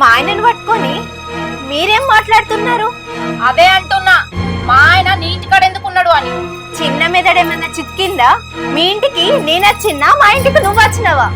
మా ఆయనను పట్టుకొని మీరేం మాట్లాడుతున్నారు? అదే అంటున్నా. మా ఆయన నీటి కాడ ఎందుకున్నాడు అని. చిన్న మెదడేమన్నా చిక్కిందా మీ ఇంటికి నేనొచ్చిన్నా మా ఇంటికి నువ్వు వచ్చినావా?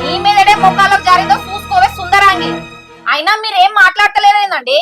నీ మీదడే మొక్కలకు జారిదో చూసుకోవే సుందరాంగి. అయినా మీరేం మాట్లాడతలేదండి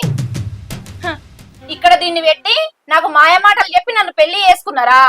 ఇక్కడ దీన్ని పెట్టి నాకు మాయ మాటలు చెప్పి నన్ను పెళ్ళి చేసుకున్నారా?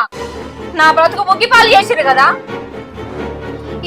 నా బ్రతుకు ముగ్గిపాలు చేసిరు కదా?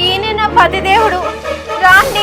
ఈయన నా పతిదేవుడు రాండి.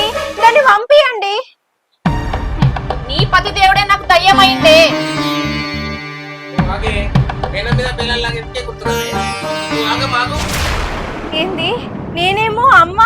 ఏంది? నేనేమో అమ్మ?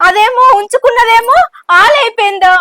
అదేమో ఉంచుకున్నదేమో ఆలైపోయిందా.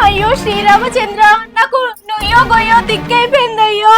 అయ్యో శ్రీరామచంద్ర నాకు నుయ్యో గొయ్యో దిక్కైపోయింది అయ్యో.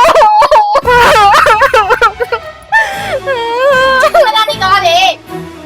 కాదే.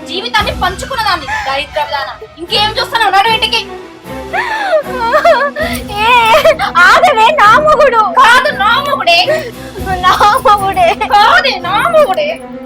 జీవితాన్ని పంచుకున్నదాన్ని. దరిద్ర విధానం ఇంకేం చూస్తున్నావు? నడు ఇంటికి. ఆగవే నా మొగుడు. కాదు నా మొగుడే. నా మొగుడే కాదే నా మొగుడే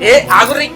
ఏ ఆగుర్రి.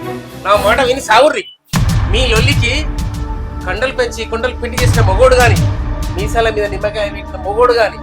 నా మాట విని సాగుర్రి. మీ లొల్లికి కండలు పెంచి కుండలు పిండి చేసిన మొగోడు గాని మీసాల మీద నిమ్మకాయ పెట్టిన మొగోడు గాని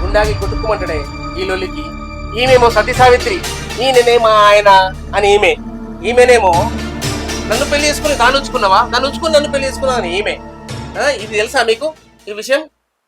గుండాకి కొట్టుకోమంటాడే ఈ లొల్లికి ఈమెమో సతీ సావిత్రి ఈయననే మా ఆయన అని ఈమె. ఈమెనేమో నన్ను పెళ్ళి చేసుకుని దాన్ని ఉంచుకున్నావా నన్ను ఉంచుకుని నన్ను పెళ్ళి చేసుకున్నావు అని ఈమె. ఇది తెలుసా మీకు? ఈ విషయం?